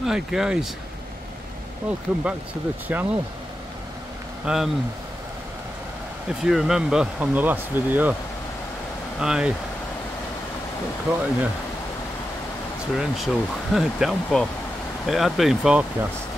Hi guys, welcome back to the channel. Um, if you remember on the last video, I got caught in a torrential downpour. It had been forecast,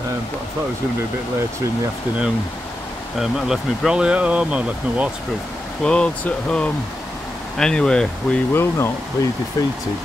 um, but I thought it was going to be a bit later in the afternoon. Um, I left my brolly at home, I left my waterproof clothes at home. Anyway, we will not be defeated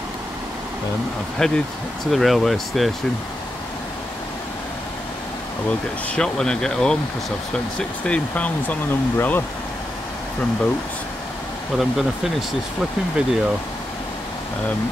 um, I've headed to the railway station. I will get shot when I get home because I've spent £16 on an umbrella from Boots. But I'm going to finish this flipping video. Um,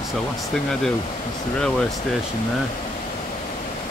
it's the last thing I do. It's the railway station there.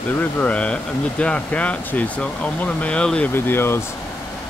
The River Aire and the Dark Arches. On one of my earlier videos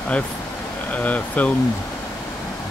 I've uh, filmed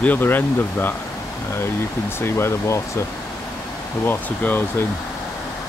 the other end of that uh, you can see where the water the water goes in.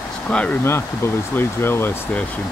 It's quite remarkable this Leeds railway station.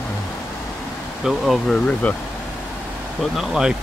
Uh, built over a river but not like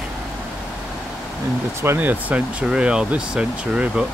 in the 20th century or this century but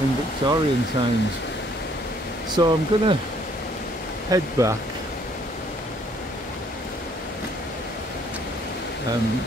in Victorian times. So I'm gonna head back um,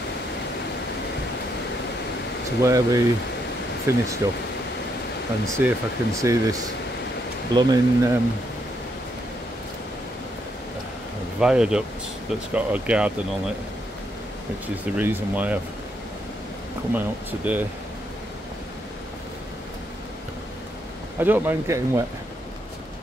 to where we finished up and see if I can see this blooming um, viaduct that's got a garden on it which is the reason why I've come out today. I don't mind getting wet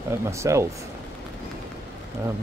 uh, myself. Um,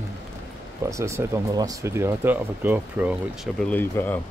but as I said on the last video I don't have a GoPro which I believe are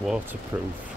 waterproof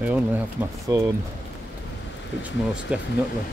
I only have my phone which most definitely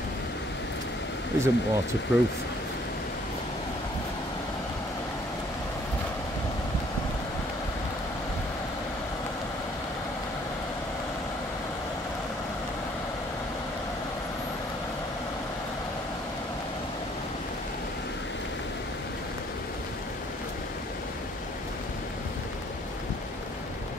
isn't waterproof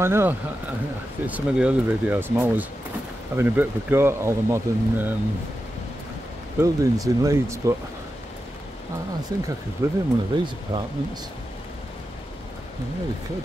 I know I, did some of the other videos, I'm always having a bit of a go at all the modern um, buildings in Leeds, but I, I, think I could live in one of these apartments. I really could.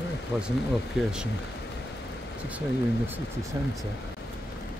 Very pleasant location to say you're in the city centre.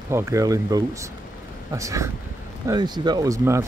Poor girl in boots. I, I think she thought I was mad.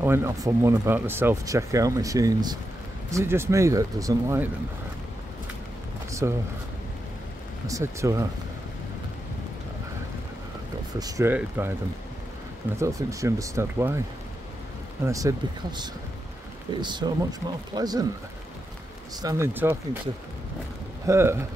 I went off on one about the self-checkout machines. Is it just me that doesn't like them? So I said to her, I got frustrated by them and I don't think she understood why. And I said, because it's so much more pleasant standing talking to her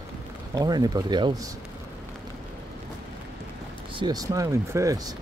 or anybody else. See a smiling face.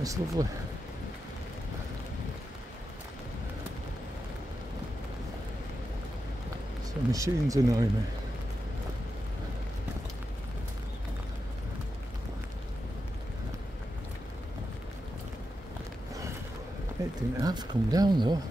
It's lovely. So machines annoy me. It didn't have to come down though.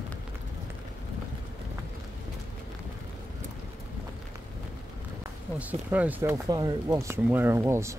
I was surprised how far it was from where I was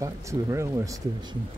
back to the railway station.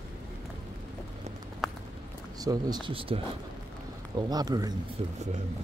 So there's just a, a labyrinth of um,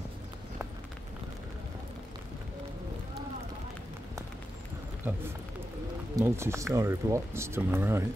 of multi-storey blocks to my right.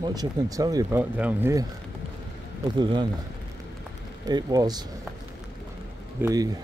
Much I can tell you about down here other than it was the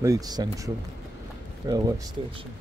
Leeds Central railway station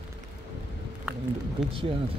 and goods yard.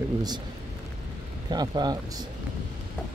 It was car parks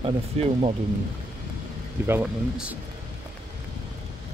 and a few modern developments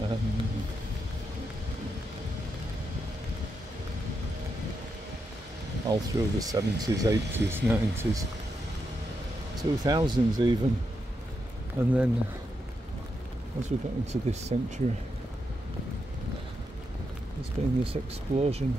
Um, all through the 70s, 80s, 90s, 2000s even. And then as we got into this century, there's been this explosion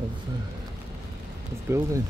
of, uh, of building.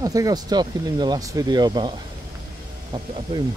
I think I was talking in the last video about I've, I've been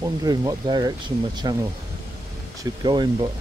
wondering what direction the channel should go in but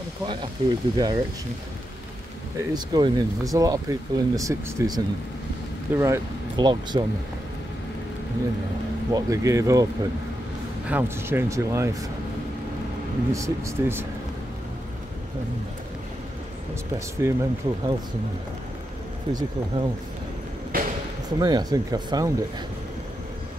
I'm quite happy with the direction it is going in. There's a lot of people in the 60s and they write vlogs on you know what they gave up and how to change your life in your 60s and what's best for your mental health and physical health. For me, I think I've found it.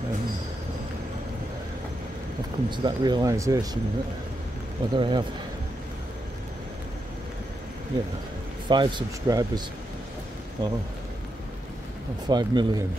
Um, I've come to that realization that whether I have yeah, five subscribers or, or five million,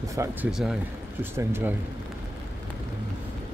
the fact is I just enjoy um,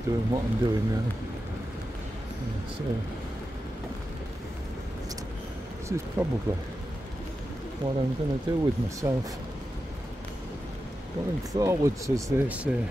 doing what I'm doing now. And so this is probably what I'm going to do with myself going forwards as they say.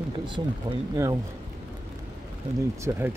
I think at some point now I need to head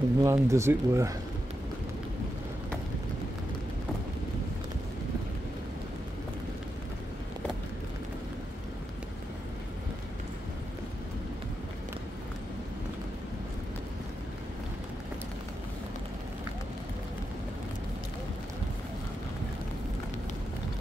and land as it were.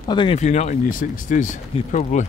I think if you're not in your 60s, you probably,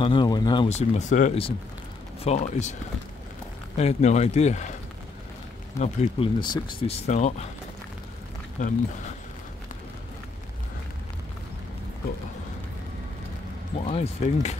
I know when I was in my 30s and 40s, I had no idea how people in the 60s thought. Um, but what I think,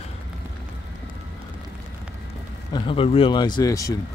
I have a realization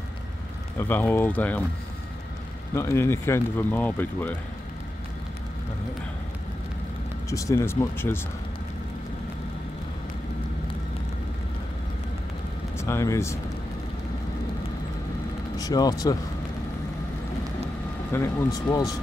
of how old I am. Not in any kind of a morbid way. Uh, just in as much as time is shorter than it once was.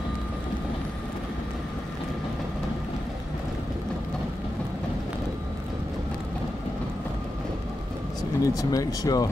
So you need to make sure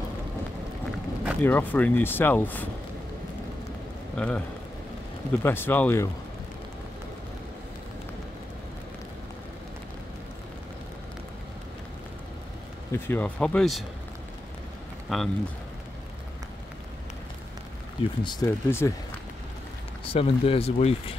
you're offering yourself uh, the best value. if you have hobbies and you can stay busy seven days a week.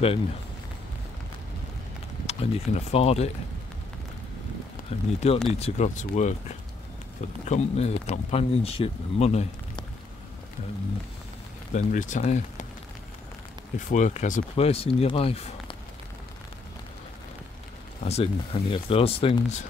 Then and you can afford it. And you don't need to go to work for the company, the companionship, the money. Um, then retire if work has a place in your life. As in any of those things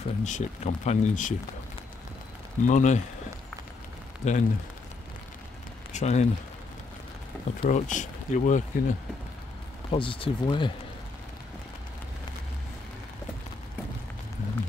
friendship, companionship, money, then try and approach your work in a positive way. Um,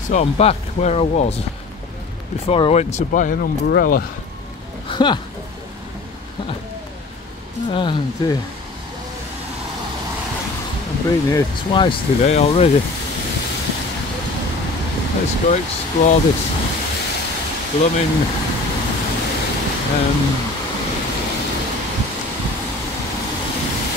so I'm back where I was before I went to buy an umbrella. oh dear been here twice today already. Let's go explore this blooming um,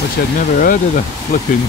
which I'd never heard of the flipping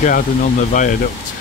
garden on the viaduct.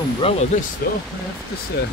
umbrella this though, I have to say.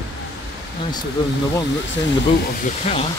Nicer than the one that's in the boot of the car.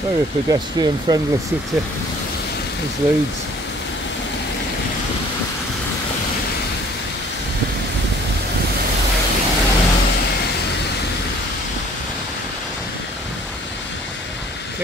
Very pedestrian friendly city is Leeds.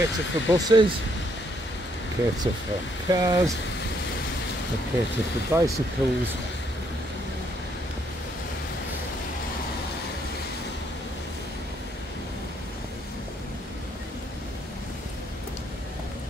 Cater for buses, cater for cars, cater for bicycles.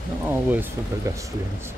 Not always for pedestrians.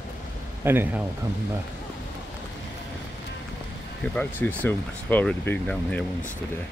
Anyhow, come back. Get back to you soon I've already been down here once today.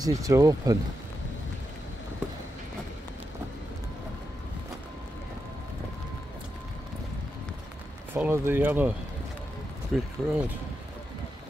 Is it open? Follow the yellow brick road.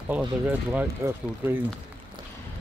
Follow the red, white, purple, green,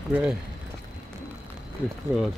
grey brick road.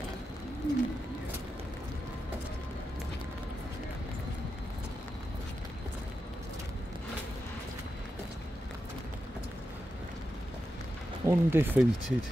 Undefeated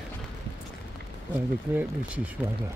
by the Great British Weather.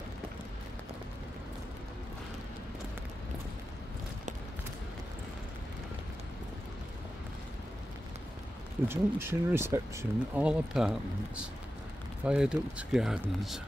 The Junction Reception, all apartments, Viaduct Gardens,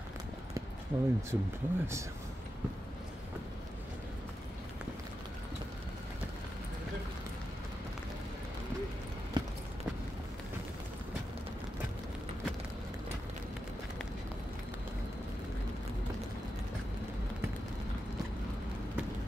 Wellington Place.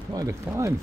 Quite a climb.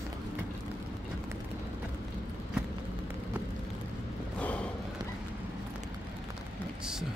That's uh,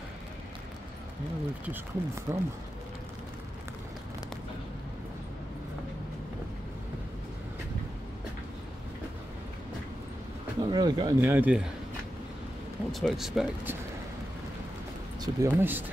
where we've just come from. Not really got any idea what to expect, to be honest.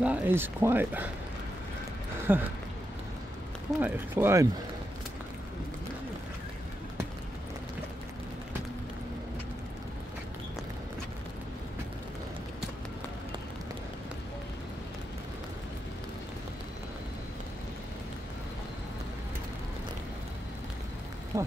That is quite quite a climb. The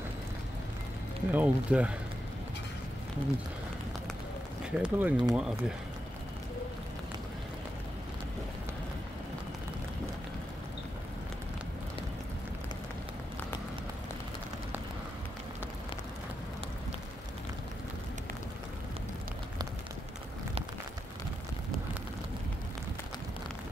old, uh, old cabling and what have you.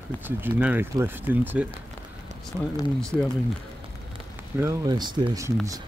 Pretty generic lift, isn't it? It's like the ones they have in railway stations.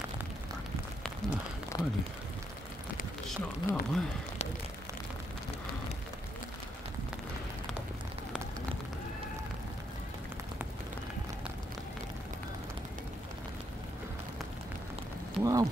Ah, quite a shot that way. Wow.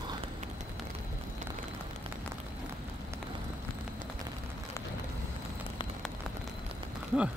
Huh.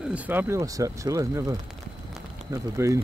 It's fabulous actually. I've never never been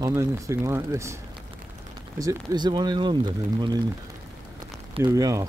on anything like this. Is it is there one in London and one in New York?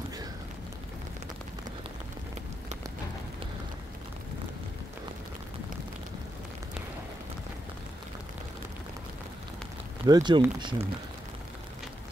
The junction.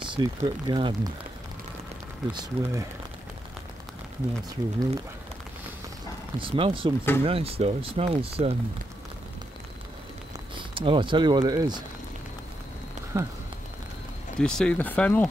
Secret garden. This way. More through route. It smells something nice though. It smells um, Oh, I tell you what it is. Huh. Do you see the fennel?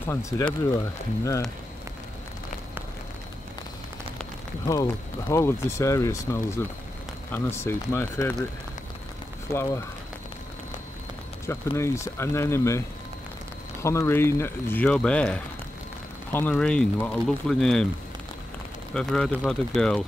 Planted everywhere in there. The whole, the whole of this area smells of aniseed. My favourite flower. Japanese anemone. Honorine Jobert. Honorine, what a lovely name. If ever I'd have had a girl,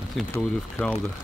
I think I would have called her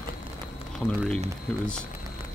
Honorine. It was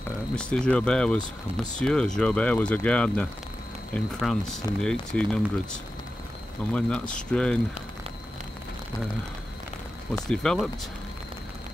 uh, Mr. Jobert was Monsieur Jobert was a gardener in France in the 1800s, and when that strain uh, was developed,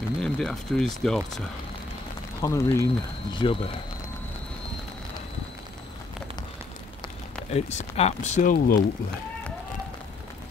he named it after his daughter, Honorine Jobert. It's absolutely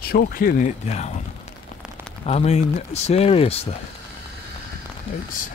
chucking it down. I mean, seriously, it's.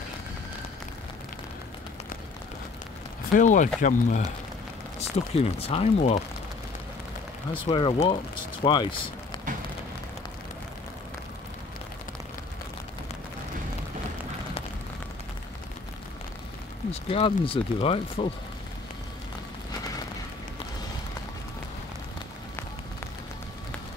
I feel like I'm uh, stuck in a time warp. That's where I walked twice. These gardens are delightful.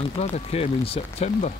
I'm glad I came in September.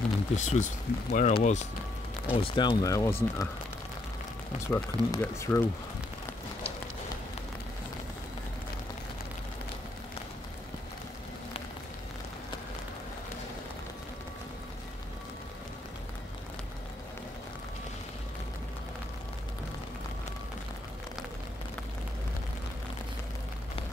And this was where I was. I was down there, wasn't I? Where I couldn't get through.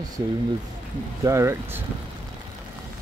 Assume there's direct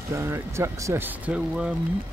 direct access to um,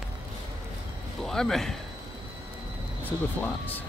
blimey to the flats.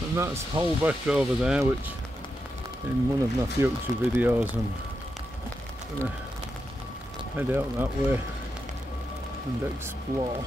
And that's Holbeck over there, which in one of my future videos I'm gonna head out that way and explore.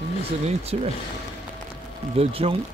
And there's an eatery, the Junk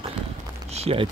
Shed.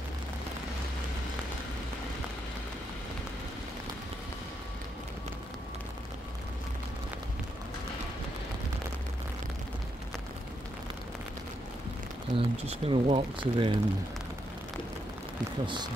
And I'm just going to walk to the end because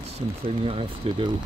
it's something I have to do.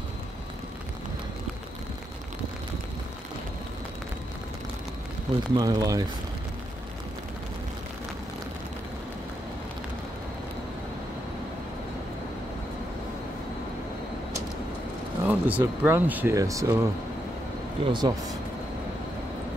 With my life. Oh, there's a branch here, so it goes off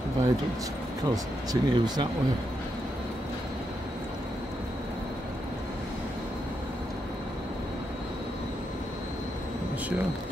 the viaduct, continues that way.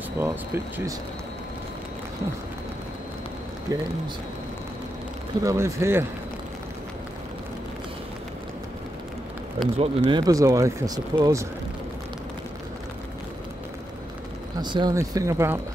Sports pitches, games. Could I live here? Depends what the neighbours are like, I suppose. That's the only thing about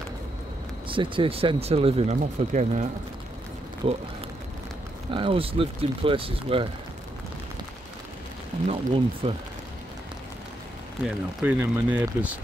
city centre living. I'm off again out, but I always lived in places where I'm not one for, you know, being in my neighbours'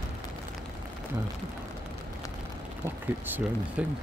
uh, pockets or anything.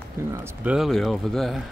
I think that's Burley over there,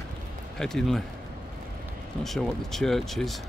Headingley. Not sure what the church is.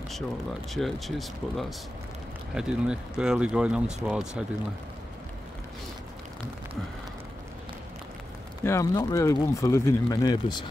Not sure what that church is, but that's Headingley. Burley going on towards Headingley. Yeah, I'm not really one for living in my neighbours'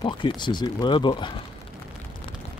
pockets, as it were, but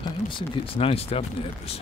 I always think it's nice to have neighbours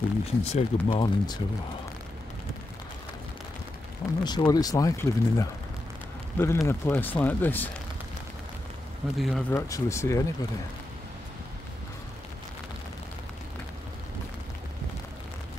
who you can say good morning to. I'm not sure what it's like living in a living in a place like this. Whether you ever actually see anybody.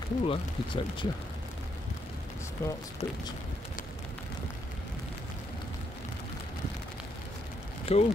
Cool architecture. Sports pitch. Cool.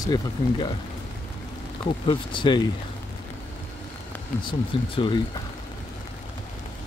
See if I can get a cup of tea and something to eat.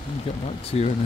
And get back to you in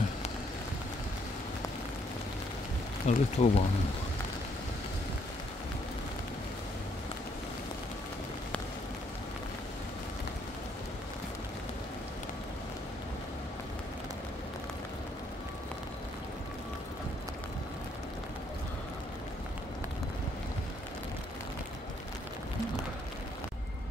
a, a little while.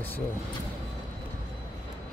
Okay, so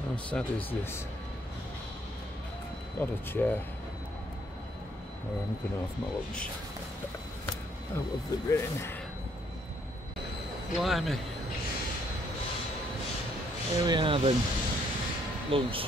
how sad is this? Got a chair where I'm to have my lunch out of the rain. Blimey. Here we are then, lunch.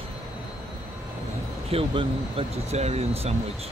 Cuban vegetarian sandwich.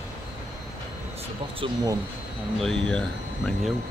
It's the bottom one on the uh, menu.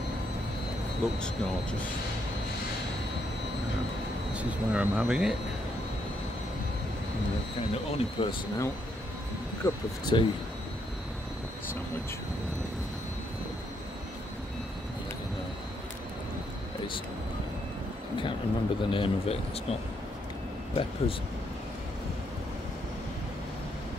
Looks gorgeous where I'm having it. The kind of only person out. Cup of tea, sandwich. It's, I can't remember the name of it. It's not peppers.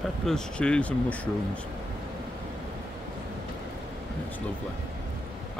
Peppers, cheese and mushrooms. It's lovely.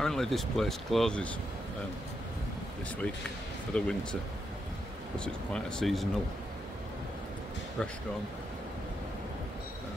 Apparently this place closes um, this week for the winter because it's quite a seasonal restaurant. Um,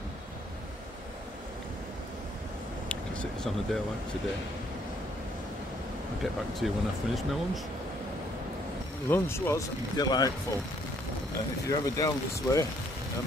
guess it's on a day like today. I'll get back to you when I finish my lunch. Lunch was delightful. Uh, if you're ever down this way, um,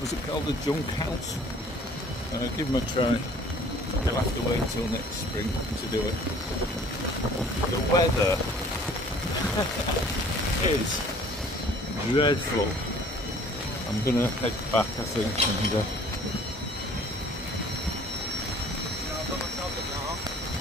was it called the Junk House? Uh, give them a try. You'll have to wait until next spring to do it. The weather is dreadful. I'm gonna head back, I think, and uh,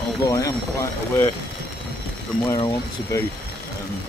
although I am quite away from where I want to be, um,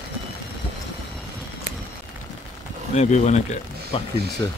maybe when I get back into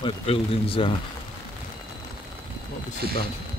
where the buildings are, won't be so bad.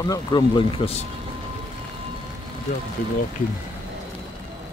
I'm not grumbling because I'd rather be walking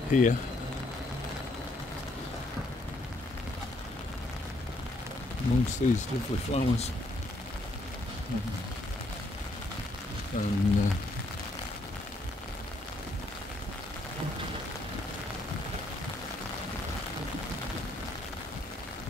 here amongst these lovely flowers and uh,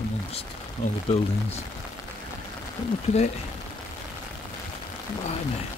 amongst all the buildings. But look at it. Blimey.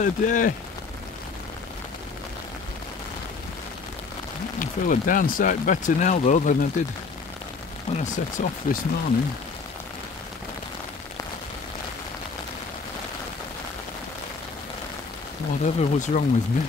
What a day! I feel a damn sight better now though than I did when I set off this morning. Whatever was wrong with me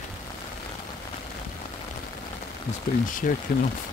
has been shaken off.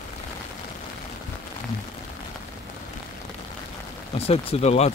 I said to the lad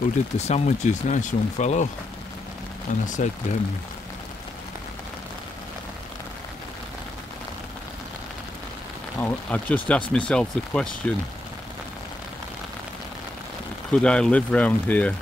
who did the sandwiches, nice young fellow. And I said, um, I've just asked myself the question, could I live round here?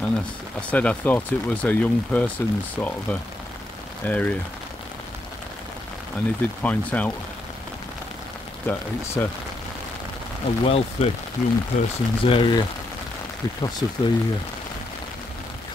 And I, I said I thought it was a young person's sort of a area. And he did point out that it's a, a wealthy young person's area because of the uh,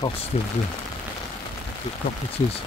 cost of the, the properties.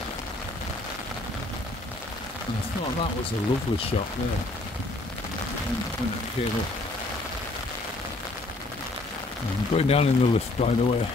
And I thought that was a lovely shot there when, it came up. I'm going down in the lift by the way.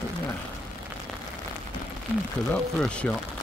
But yeah, look at that for a shot.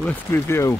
Lift review.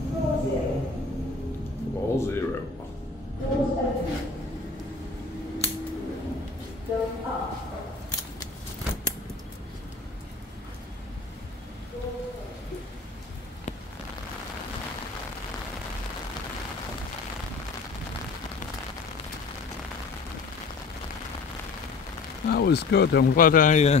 That was good. I'm glad I, uh,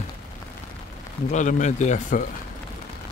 I'm glad I made the effort.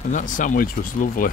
And that sandwich was lovely.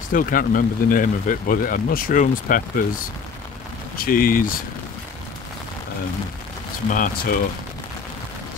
Still can't remember the name of it, but it had mushrooms, peppers, cheese, um, tomato,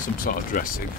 some sort of dressing.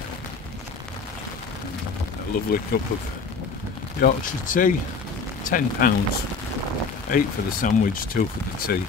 A lovely cup of Yorkshire tea, £10. Eight for the sandwich, two for the tea.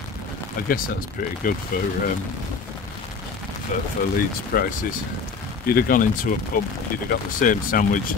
I guess that's pretty good for, um, for, for Leeds prices. You'd have gone into a pub, you'd have got the same sandwich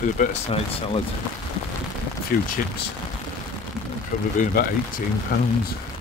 with a bit of side salad, a few chips, probably about £18.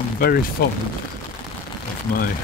I'm very fond of my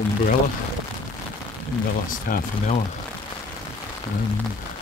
umbrella in the last half an hour. Um,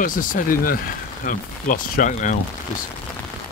So as I said in the, I've lost track now. This,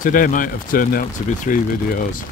today might have turned out to be three videos,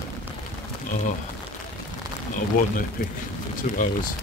or, or one epic. For two hours,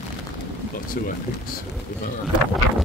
or two epics, ah.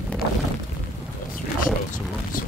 or three shorter ones.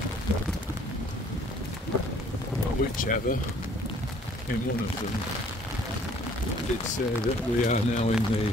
But whichever, in one of them, I did say that we are now in the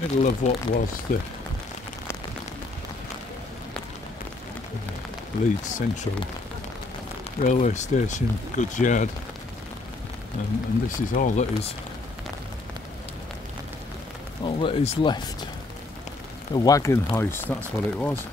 middle of what was the Leeds Central Railway Station, Goods Yard, um, and this is all that is all that is left. The wagon hoist, that's what it was.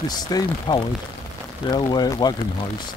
This steam powered railway wagon hoist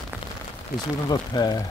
was one of a pair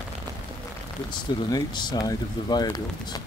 that stood on each side of the viaduct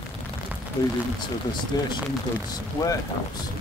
leading to the station goods warehouse.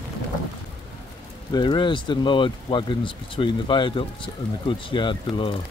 They raised and lowered wagons between the viaduct and the goods yard below.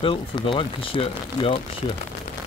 Built for the Lancashire, Yorkshire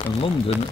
and London,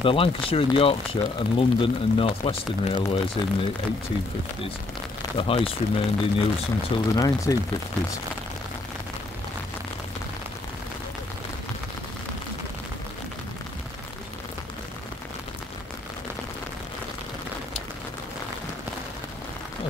the Lancashire and Yorkshire and London and North Western Railways in the 1850s. The hoist remained in use until the 1950s.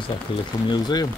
That's like a little museum.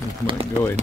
You might go in.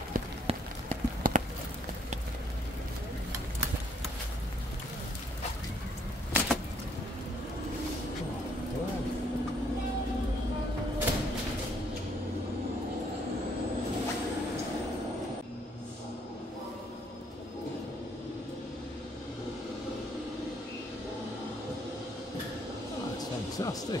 Fantastic.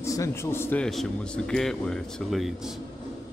Leeds Central Station was the gateway to Leeds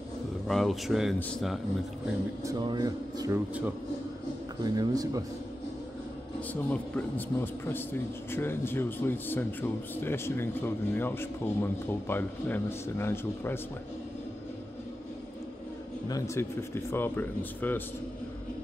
for the Royal trains starting with Queen Victoria through to Queen Elizabeth. Some of Britain's most prestige trains use Leeds Central Station, including the Yorkshire Pullman pulled by the famous Sir Nigel Gresley. In 1954, Britain's first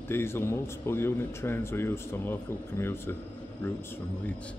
diesel multiple unit trains were used on local commuter routes from Leeds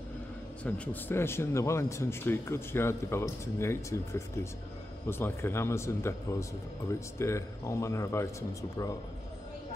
Central Station. The Wellington Street goods yard, developed in the 1850s, was like an Amazon depot of, of its day. All manner of items were brought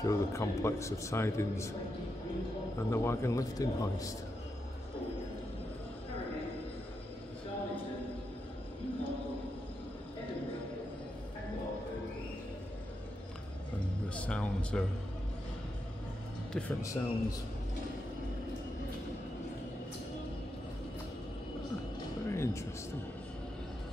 through the complex of sidings and the wagon lifting hoist. And the sounds are different sounds. Interesting.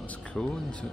That's cool, isn't it?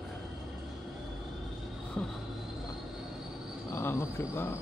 ah, look at that.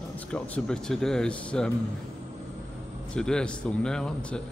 That's got to be today's um, today's thumbnail, hasn't it?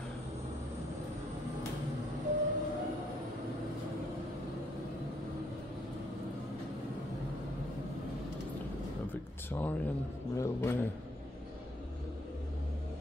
A Victorian Railway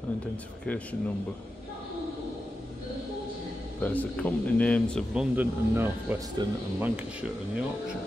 identification number. There's the company names of London and North Western and Lancashire and Yorkshire.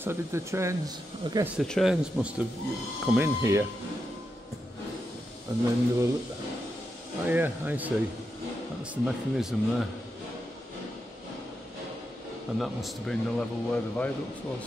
So did the trains, I guess the trains must have come in here and then they were, oh yeah, I see, that's the mechanism there. And that must have been the level where the viaduct was.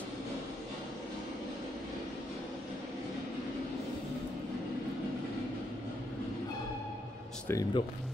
Steamed up.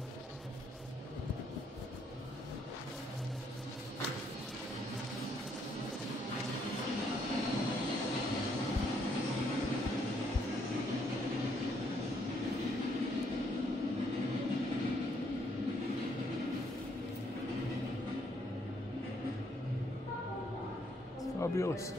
Fabulous.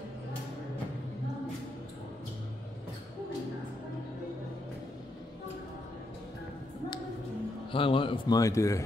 Highlight of my day.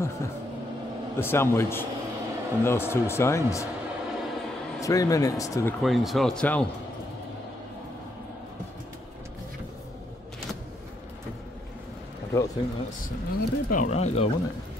the sandwich and those two signs. Three minutes to the Queen's Hotel. I don't think that's that'd be about right though, wouldn't it?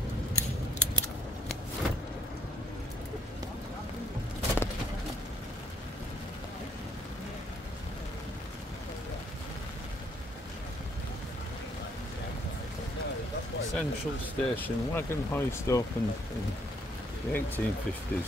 Central Station wagon hoist opened in the 1850s,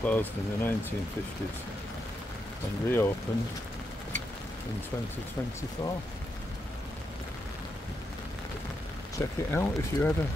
closed in the 1950s, and reopened in 2024. Check it out if you're ever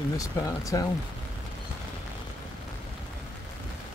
in this part of town.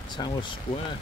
Tower Square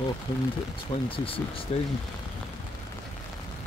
opened 2016.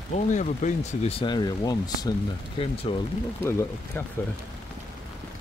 I've only ever been to this area once and came to a lovely little cafe,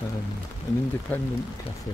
um, an independent cafe.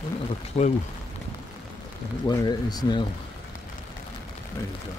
I don't have a clue where it is now. There you go.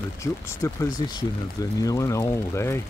The juxtaposition of the new and old, eh?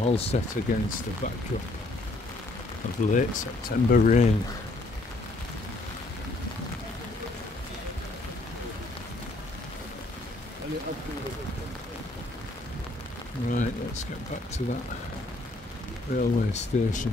All set against the backdrop of late September rain. Right, let's get back to that railway station.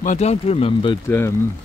My dad remembered um,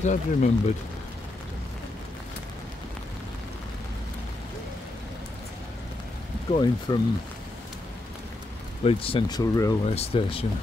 Dad remembered going from Leeds Central Railway Station.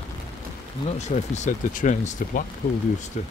I'm not sure if he said the trains to Blackpool used to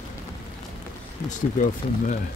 used to go from there.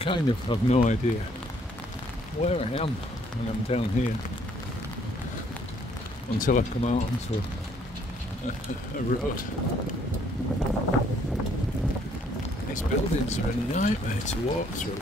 Kind of have no idea where I am when I'm down here until I come out onto a, a, road. These buildings are a nightmare to walk through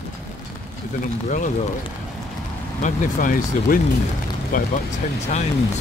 with an umbrella though. It magnifies the wind by about 10 times.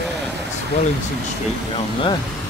Yeah, Wellington Street down there.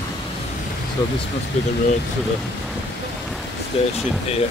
So this must be the road to the station here.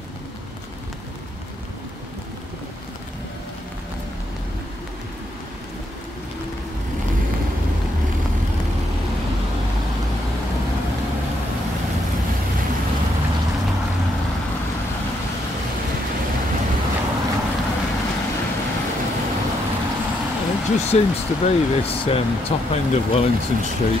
It just seems to be this um, top end of Wellington Street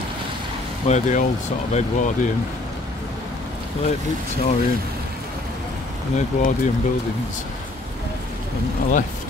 where the old sort of Edwardian, late Victorian and Edwardian buildings um, are left.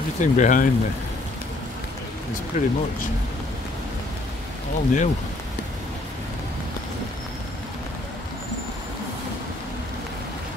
Everything behind me is pretty much all new.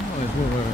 Oh,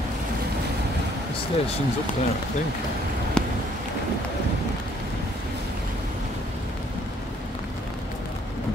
the station's up there, I think.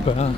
Oh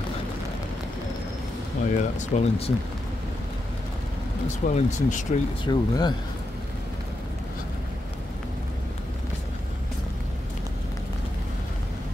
yeah, that's Wellington. That's Wellington Street through there.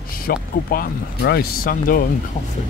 Shokuban, rice, sando and coffee.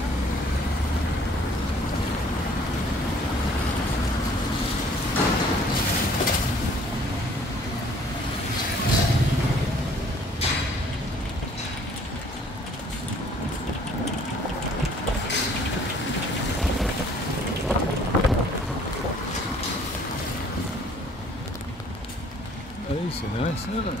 These are nice, aren't they? Yeah.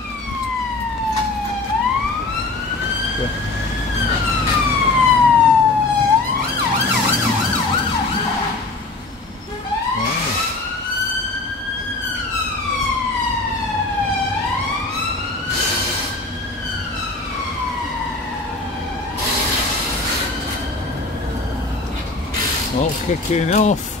All kicking off.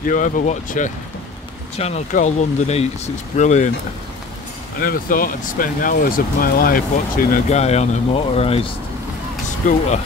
You ever watch a channel called London Eats? It's brilliant. I never thought I'd spend hours of my life watching a guy on a motorised scooter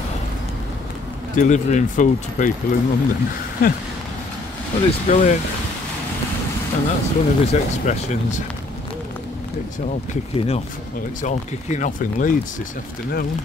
delivering food to people in London. but it's brilliant. And that's one of his expressions. It's all kicking off. Well, it's all kicking off in Leeds this afternoon.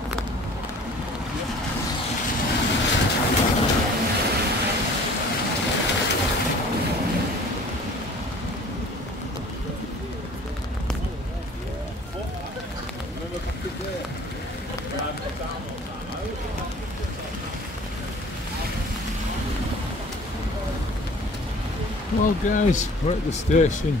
Well, guys, we're at the station.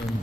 And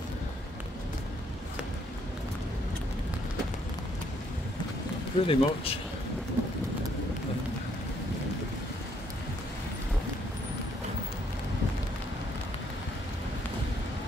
pretty much.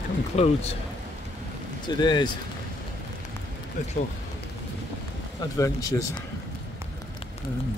concludes today's little adventures. Um,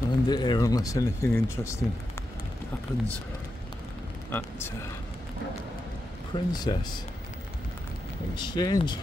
I'll it here unless anything interesting happens at uh, Princes Exchange.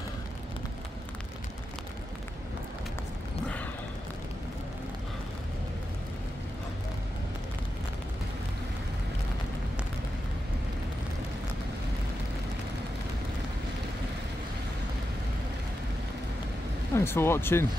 Thanks for watching.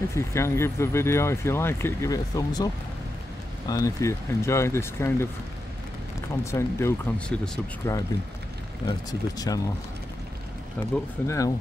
If you can give the video, if you like it, give it a thumbs up. And if you enjoy this kind of content, do consider subscribing uh, to the channel. Uh, but for now,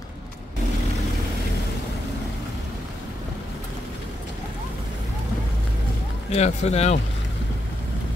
yeah, for now,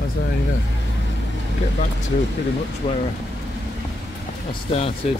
as I uh, get back to pretty much where I, I started,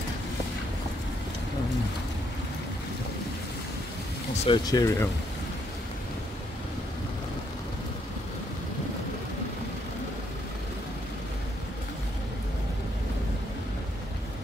I'll cheerio.